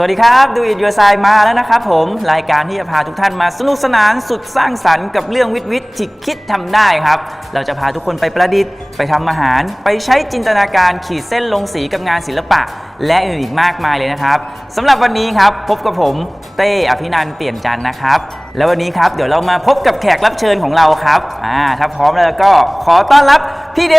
สวัสดีครับดูอิ y ยูไซมาแล้วนะครับผมรายการที่จะพาทุกท่านมาสนุกสนานสุดสร้างสรรค์กับเรื่องวิทย์วิทย์ที่คิดทำได้ครับ เราจะพาทุกคนไปประดิษฐ์ ไปทำอาหาร ไปใช้จินตนาการขีดเส้นลงสีกับงานศิลปะ และอื่นอีกมากมายเลยนะครับสำหรับวันนี้ครับพบกับผมเต้อภินันท์เปลี่ยนจันทร์นะครับ แล้ววันนี้ครับเดี๋ยวเรามาพบกับแขกรับเชิญของเราครับอ่าถ้าพร้อมแล้วก็ขอต้อนรับพี่เด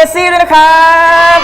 ซี่ด้วยนะครับ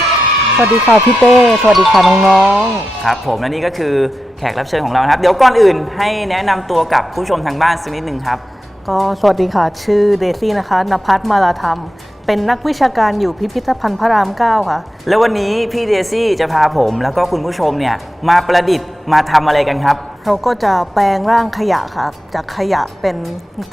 สวัสดีค่ะพี่เต้สวัสดีค่ะน้องครับ ผมและนี่ก็คือ แขกรับเชิญของเรานะครับ เดี๋ยวก่อนอื่นให้แนะนำตัวกับผู้ชมทางบ้านสักนิดหนึ่งครับๆก็สวัสดีค่ะ ชื่อเดซี่นะคะนภัสมาลาธรรม เป็นนักวิชาการอยู่พิพิธภัณฑ์พระราม 9 ค่ะ แล้ววันนี้พี่เดซี่จะพาผม แล้วก็คุณผู้ชมเนี่ยมาประดิษฐ์มาทำอะไรกันครับ เราก็จะแปลงร่างขยะค่ะ จากขยะเป็น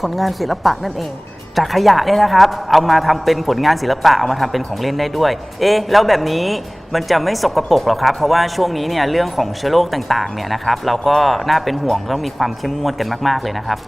ผลงานศิลปะนั่นเอง จากขยะเนี่ยนะครับ เอามาทำเป็นผลงานศิลปะเอามาทำเป็นของเล่นได้ด้วย เอ๊ะแล้วแบบนี้มันจะไม่สกรปรกหรอครับ เพราะว่าช่วงนี้เนี่ยเรื่องของเชื้อโรคต่างๆเนี่ยนะครับเราก็น่าเป็นห่วงต้องมีความเข้มงวดกันมาก ๆเลยนะครับ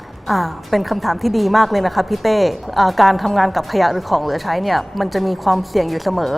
เป็นคำถามที่ดีมากเลยนะคะพี่เต้การทำงานกับขยะหรือของเหลือใช้เนี่ยมันจะมีความเสี่ยงอยู่เสมอ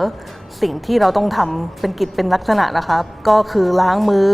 สิ่งที่เราต้องทำเป็นกิจเป็นลักษณะนะครับ ก็คือล้างมือ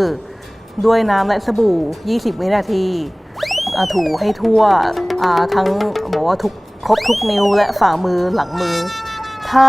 ด้วยน้ำและสบู่ 20 วินาทีถูให้ทั่วทั้งบอกว่าทุก ครบทุกนิ้วและฝ่ามือหลังมือ ถ้า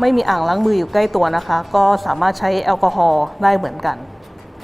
ไม่มีอ่างล้างมืออยู่ใกล้ตัวนะคะ ก็สามารถใช้แอลกอฮอล์ได้เหมือนกัน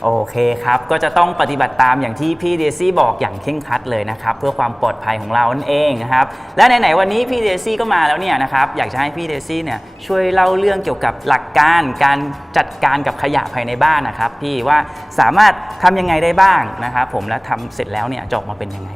โอเคครับ ก็จะต้องปฏิบัติตามอย่างที่พี่เดซี่บอกอย่างเคร่งครัดเลยนะครับ เพื่อความปลอดภัยของเรานั่นเองนะครับ และไหนๆวันนี้พี่เดซี่ก็มาแล้วเนี่ยนะครับ อยากจะให้พี่เดซี่เนี่ยช่วยเล่าเรื่องเกี่ยวกับหลักการการจัดการกับขยะภายในบ้านนะครับ พี่ว่าสามารถทำยังไงได้บ้างนะครับ ผมและทำเสร็จแล้วเนี่ยจอกมาเป็นยังไง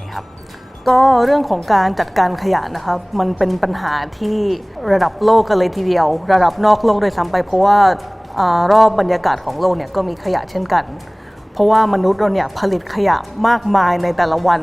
ก็เรื่องของการจัดการขยะนะครับ มันเป็นปัญหาที่ระดับโลกกันเลยทีเดียว ระดับนอกโลกโดยซ้ำไป เพราะว่าอารอบบรรยากาศของโลกเนี่ยก็มีขยะเช่นกัน เพราะว่ามนุษย์เราเนี่ยผลิตขยะมากมายในแต่ละวัน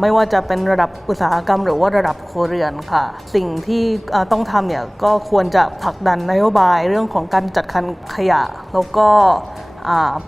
ไม่ว่าจะเป็นระดับอุตสาหกรรม หรือว่าระดับครัวเรือนค่ะ สิ่งที่ต้องทำเนี่ยก็ควรจะผลักดันนโยบายเรื่องของการจัดการขยะ แล้วก็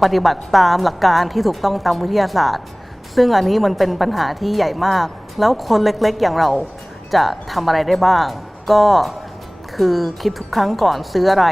ปฏิบัติตามหลักการที่ถูกต้องตามวิทยาศาสตร์ ซึ่งอันนี้มันเป็นปัญหาที่ใหญ่มาก แล้วคนเล็กๆอย่างเราจะทำอะไรได้บ้าง ก็คือคิดทุกครั้งก่อนซื้ออะไร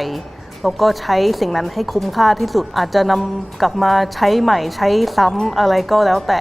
แล้วก็ใช้สิ่งนั้นให้คุ้มค่าที่สุด อาจจะนำกลับมาใช้ใหม่ใช้ซ้ำอะไรก็แล้วแต่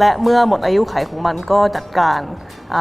และเมื่อหมดอายุไขของมันก็จัดการ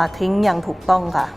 าทิ้งอย่างถูกต้องค่ะ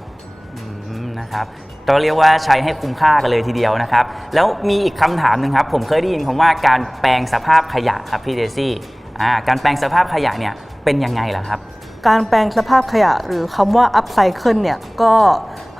นะครับต้องเรียกว่าใช้ให้คุ้มค่ากันเลยทีเดียวนะครับ แล้วมีอีกคำถามหนึ่งครับ ผมเคยได้ยินคำว่าการแปลงสภาพขยะครับพี่เดซี่ อ่าการแปลงสภาพขยะเนี่ยเป็นยังไงล่ะครับ การแปลงสภาพขยะหรือคำว่า upcycle เนี่ยก็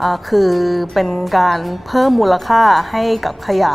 อ่าคือเป็นการเพิ่มมูลค่าให้กับขยะ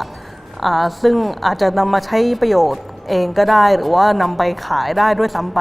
อ่าซึ่งอาจจะนำมาใช้ประโยชน์เองก็ได้ หรือว่านำไปขายได้ด้วยซ้ำไป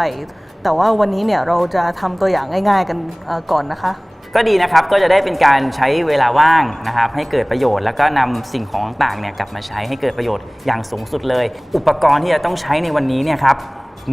แต่ว่าวันนี้เนี่ยเราจะทำตัวอย่างง่าย ๆ กันอ่าก่อนนะคะ ก็ดีนะครับก็จะได้เป็นการใช้เวลาว่างนะครับ ให้เกิดประโยชน์แล้วก็นำสิ่งของต่างๆเนี่ยกลับมาใช้ให้เกิดประโยชน์อย่างสูงสุดเลย อุปกรณ์ที่จะต้องใช้ในวันนี้เนี่ยครับ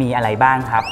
มีอะไรบ้างครับ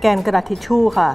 แกนกระดาษทิชชู่ค่ะ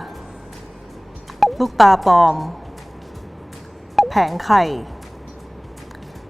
ลูกตาปลอม แผงไข่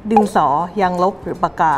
ดินสอยางลบหรือปากกา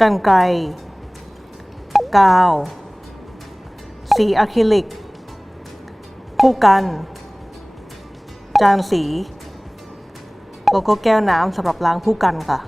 กันไกรกาว สีอะคริลิกผู้กัน จานสี แล้วก็แก้วน้ำสำหรับล้างผู้กันค่ะ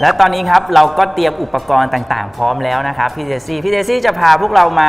และตอนนี้ครับเราก็เตรียมอุปกรณ์ต่างๆ พร้อมแล้วนะครับพี่เดซี่พี่เดซี่จะพาพวกเรามา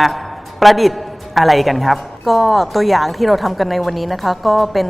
ประดิษฐ์อะไรกันครับ ก็ตัวอย่างที่เราทำกันในวันนี้นะคะ ก็เป็น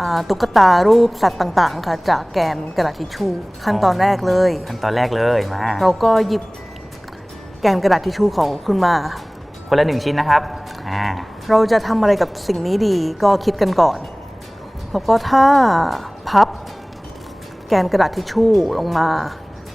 อ่าตุ๊กตารูปสัตว์ต่างๆ ค่ะ จากแกนกระดาษทิชชู่ขั้นตอนแรกเลย ขั้นตอนแรกเลยมาเราก็หยิบแกนกระดาษทิชชู่ของคุณมา คนละหนึ่งชิ้นนะครับอ่าเราจะทำอะไรกับสิ่งนี้ดีก็คิดกันก่อน แล้วก็ถ้าพับแกนกระดาษทิชชู่ลงมา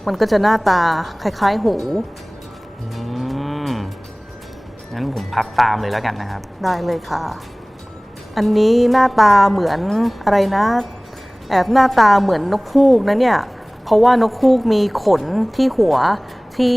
มันก็จะหน้าตาคล้ายๆหู อืมงั้นผมพับตามเลยแล้วกันนะครับ ได้เลยค่ะ อันนี้หน้าตาเหมือนอะไรนะ แอบหน้าตาเหมือนนกฮูกนะเนี่ย เพราะว่านกฮูกมีขนที่หัวที่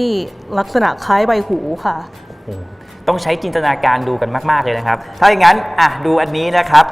ลักษณะคล้ายใบหูค่ะโอ้โหต้องใช้จินตนาการดูกันมาก ๆ เลยนะครับ ถ้าอย่างนั้นอะดูอันนี้นะครับ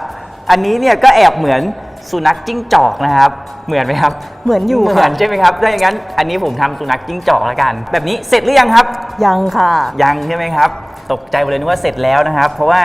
อันนี้เนี่ยก็แอบเหมือน สุนัขจิ้งจอกนะครับ เหมือนไหมครับ เหมือนอยู่เหมือค่ะนใช่ไหมครับถ้าอย่างนั้นอันนี้ผมทำสุนัขจิ้งจอกแล้วกัน แบบนี้เสร็จหรือยังครับ ยังค่ะ ยังใช่ไหมครับ ตกใจหมดเลยนึกว่าเสร็จแล้วนะครับ เพราะว่า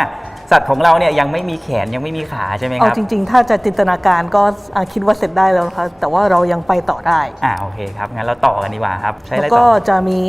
สัตว์ของเราเนี่ยยังไม่มีแขนยังไม่มีขาใช่ไหมคเอารับจริง ๆ ถ้าจะจินตนาการก็อ่าคิดว่าเสร็จได้แล้วนะคะแต่ว่าเรายังไปต่อได้อ่าโอเคครับงั้นเราต่อกันดีกว่าครับใช้อะแล้ไรวก็ต่อจะมี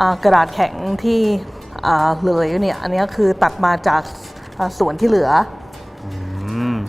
อ่ากระดาษแข็งที่อ่าเหลืออยู่เนี่ยอันนี้คือตัดมาจากอ่าส่วนที่เหลืออืม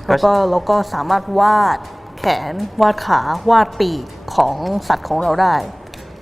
แล้วก็เราก็สามารถวาดแขนวาดขาวาดปีกของสัตว์ของเราได้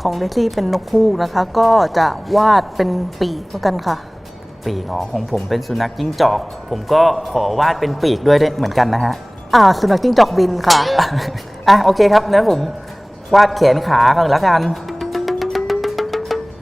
ของเดซี่เป็นนกฮูกนะคะ ก็จะวาดเป็นปีกเหมือนกันค่ะ ปีกอ๋อของผมเป็นสุนัขจิ้งจอก ผมก็ขอวาดเป็นปีกด้วยได้เหมือนกันนะฮะอ่าสุนัขจิ้งจอกบินค่ะอะโอเคครับนั้นผมวาดแขนขากันแล้วกัน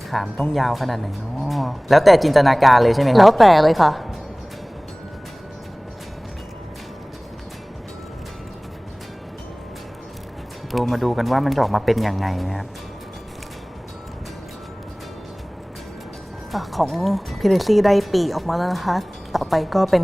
ขามนต้องยาวขนาดไหนเนาะแล้วแต่จินตนาการเลยใช่ไหมคแล้รัวบแต่เลยค่ะ ดูมาดูกันว่ามันจะออกมาเป็นยังไงนะครับอะของพิเรซี่ได้ปีกออกมาแล้วนะคะ ต่อไปก็เป็น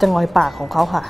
จะงอยปากของเขาค่ะ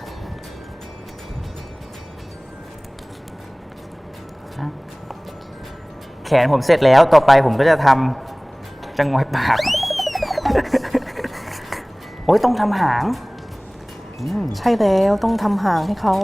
แขนผมเสร็จแล้วต่อไปผมก็จะทำจะงอยปาก โอ้ยต้องทำหางอืมใช่แล้วต้องทำหางให้เขา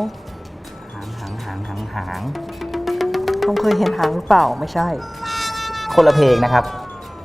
ต้องเคยเห็นหางหรือเปล่าไม่ใช่ คนละเพลงนะครับ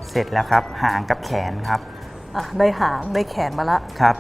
เสร็จแล้วครับหางกับแขนครับอะได้หางได้แขนมาละ ครับ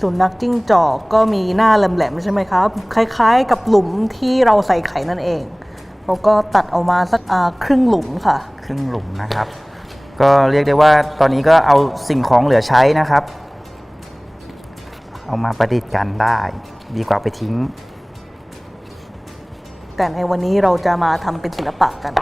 สุนัขจิ้งจอกก็มีหน้าแหลมๆใช่ไหมครับ คล้ายๆกับหลุมที่เราใส่ไข่นั่นเองแล้วก็ตัดออกมาสักอ่าครึ่งหลุมค่ะ ครึ่งหลุมนะครับ ก็เรียกได้ว่าตอนนี้ก็เอาสิ่งของเหลือใช้นะครับ เอามาประดิษฐ์กันได้ ดีกว่าไปทิ้ง แต่ในวันนี้เราจะมาทำเป็นศิลปะกัน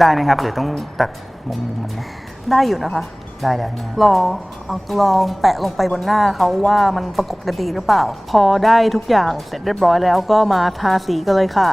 ได้ไหมครับ หรือต้องตัดมุมมันนะได้อยู่นะคะ ได้แล้วใช่ไหมครับลองเอาลองแปะลงไปบนหน้าเขาว่ามันประกบกันดีหรือเปล่า พอได้ทุกอย่างเสร็จเรียบร้อยแล้วก็มาทาสีกันเลยค่ะ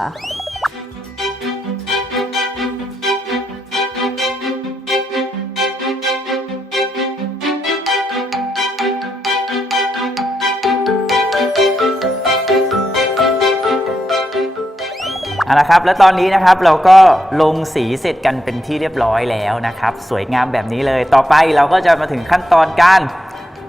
เอาละครับ แล้วตอนนี้นะครับเราก็ลงสีเสร็จกันเป็นที่เรียบร้อยแล้วนะครับ สวยงามแบบนี้เลย ต่อไปเราก็จะมาถึงขั้นตอนการ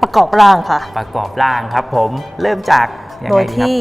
ประกอบร่างค่ะ ประกอบร่างครับ ผมเริ่มจากยังโดไงยดีครับที่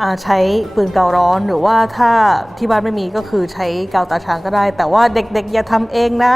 อ่าใช้ปืนกาวร้อนหรือว่าถ้าที่บ้านไม่มีก็คือใช้กาวตาช้างก็ได้ แต่ว่าเด็กๆอย่าทำเองนะ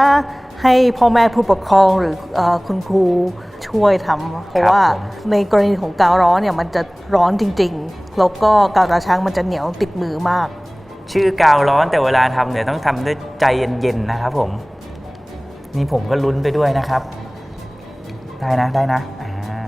ให้พ่อแม่ผู้ปกครองหรือเออคุณครู ช่วยทำเพราะว่าในกรณีของกาวร้อนเนี่ยมันจะร้อนจริง ๆ แล้วก็กาวตาช้างมันจะเหนียวติดมือมาก ชื่อกาวร้อนแต่เวลาทำเนี่ยต้องทำด้วยใจเย็นๆนะครับผมนี่ผมก็ลุ้นไปด้วยนะครับ ได้นะได้นะอ่า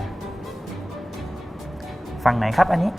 ฝั่งไหนครับอันนี้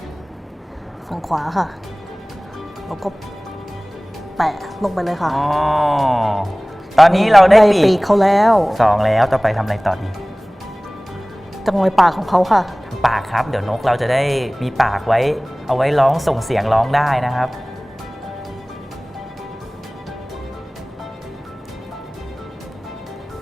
ฝั่งขวาค่ะ แล้วก็แปะลงไปเลยค่ะอ๋อตอนนี้เราได้ปีปีกกเขาแล้วสองแล้วต่อไปทำอะไรต่อดี จะงอยปากของเขาค่ะทำปากครับ เดี๋ยวนกเราจะได้มีปากไว้ เอาไว้ร้องส่งเสียงร้องได้นะครับ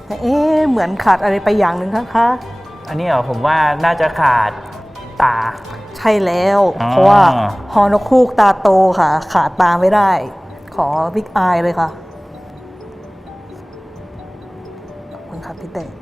แต่เอ๊ะเหมือนขาดอะไรไปอย่างหนึ่งนะคะ อันนี้เหรอผมว่าน่าจะขาดตา ใช่แล้ว อ๋อ เพราะว่าฮอนกคูกตาโตค่ะ ขาดตาไม่ได้ ขอบิ๊กอายเลยค่ะ ขอบคุณครับพี่เต้โอ้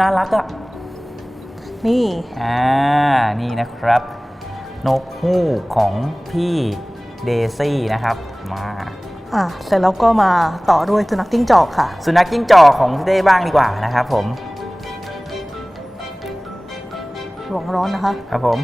น่ารักอะนี่ อ่า นี่นะครับ นกฮูกของพี่เดซี่นะครับ มา อะเสร็จแล้วก็มาต่อด้วยสุนัขจิ้งจอกค่ะ สุนัขจิ้งจอกของพี่เต้บ้างดีกว่านะครับผม หลวงร้อนนะคะ ครับผม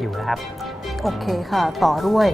อยู่แล้วครับ โอเคค่ะ ต่อด้วย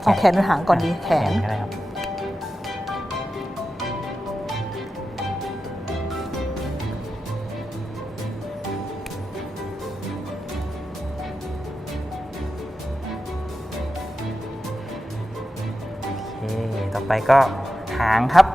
เอาแขนด้วยหางก่อนดี แขนก็ได้ครับ ไปก็หางครับ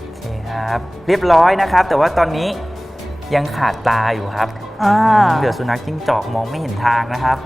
โอเคครับ เรียบร้อยนะครับ แต่ว่าตอนนี้ยังขาดตาอยู่ครับอ่าเหลือสุนัขจิ้งจอกมองไม่เห็นทางนะครับ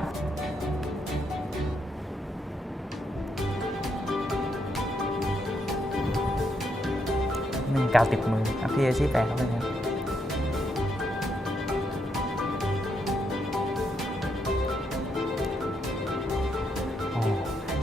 หนึ่งกาวติดมืออะพี่เอซี่แปลเข้าไปนะ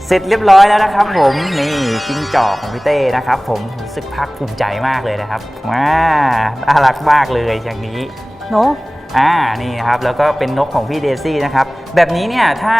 เสร็จเรียบร้อยแล้วนะครับ ผมนี่จิ้งจอกของพี่เต้นะครับ ผมรู้สึกภาคภูมิใจมากเลยนะครับว้าน่ารักมากเลยอย่างนี้เนาะอ่านี่นะครับแล้วก็เป็นนกของพี่เดซี่นะครับแบบนี้เนี่ยถ้า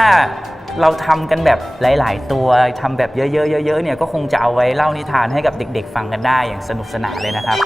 เราทำกันแบบหลาย ๆ ตัวทำแบบเยอะๆเยอะๆเนี่ยก็คงจะเอาไว้เล่านิทานให้กับเด็ก ๆ ฟังกันได้อย่างสนุกสนานเลยนะครับ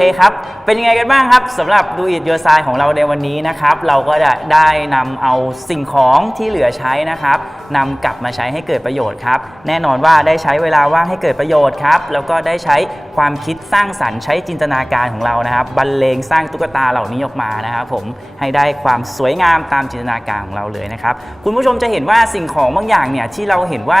คครับ เป็นยังไงกันบ้างครับสำหรับดูอิ t ย o ซายของเราในวันนี้นะครับ เราก็จะได้นำเอาสิ่งของที่เหลือใช้นะครับนำกลับมาใช้ให้เกิดประโยชน์ครับ แน่นอนว่าได้ใช้เวลาว่างให้เกิดประโยชน์ครับ แล้วก็ได้ใช้ความคิดสร้างสรรค์ใช้จินตนาการของเรานะครับบรรเลงสร้างตุ๊กตาเหล่านี้ออกมานะครับผมให้ได้ความสวยงามตามจินตนาการของเราเลยนะครับ คุณผู้ชมจะเห็นว่าสิ่งของบางอย่างเนี่ยที่เราเห็นว่า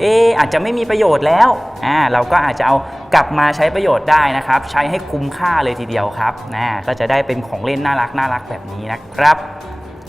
เอออาจจะไม่มีประโยชน์แล้วอ่าเราก็อาจจะเอากลับมาใช้ประโยชน์ได้นะครับ ใช้ให้คุ้มค่าเลยทีเดียวครับนะก็จะได้เป็นของเล่นน่ารักน่ารักแบบนี้นะครับ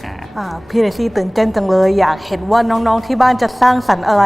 อ่าอ่าพี่เดซี่ตื่นเต้นจังเลย อยากเห็นว่าน้องๆที่บ้านจะสร้างสรรค์อะไร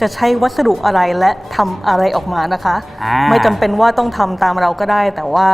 จะใช้วัสดุอะไรและทำอะไรออกมานะคะอ่าไม่จำเป็นว่าต้องทำตามเราก็ได้ แต่ว่า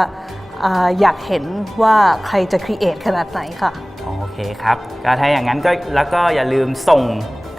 อ่าอยากเห็นว่าใครจะครีเอทขนาดไหนค่ะโอเคครับก็ถ้าอย่างนั้นก็แล้วก็อย่าลืมส่ง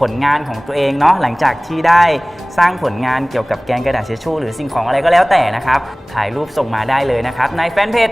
ผลงานของตัวเองเนาะหลังจากที่ได้สร้างผลงานเกี่ยวกับแกนกระดาษเชชชู่หรือสิ่งของอะไรก็แล้วแต่นะครับ ถ่ายรูปส่งมาได้เลยนะครับในแฟนเพจ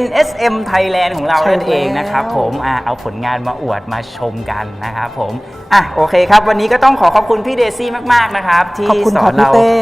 NSM Thailand ของเราใช่นั่นเองนะครับแล้วผมอะเอาผลงานมาอวดมาชมกันนะครับผมอะโอเคครับ วันนี้ก็ต้องขอขอบคุณพี่เดซี่มาก ๆ นะครับ ที่ขอบคุณสอค่ะนพี่เรา เต้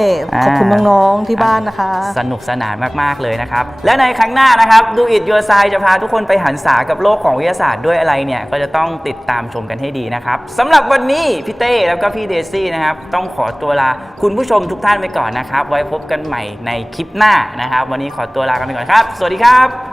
ขอบคุณาน้องๆที่บ้านนะคะ สนุกสนานมาก ๆ เลยนะครับ และในครั้งหน้านะครับดูอิ t ย o ซายจะพาทุกคนไปหันษากับโลกของวิทยาศาสตร์ด้วยอะไรเนี่ย ก็จะต้องติดตามชมกันให้ดีนะครับสำหรับวันนี้พี่เต้แล้วก็พี่เดซี่นะครับ ต้องขอตัวลาคุณผู้ชมทุกท่านไปก่อนนะครับ ไว้พบกันใหม่ในคลิปหน้านะครับ วันนี้ขอตัวลากันไปก่อนครับ สวัสดีครับ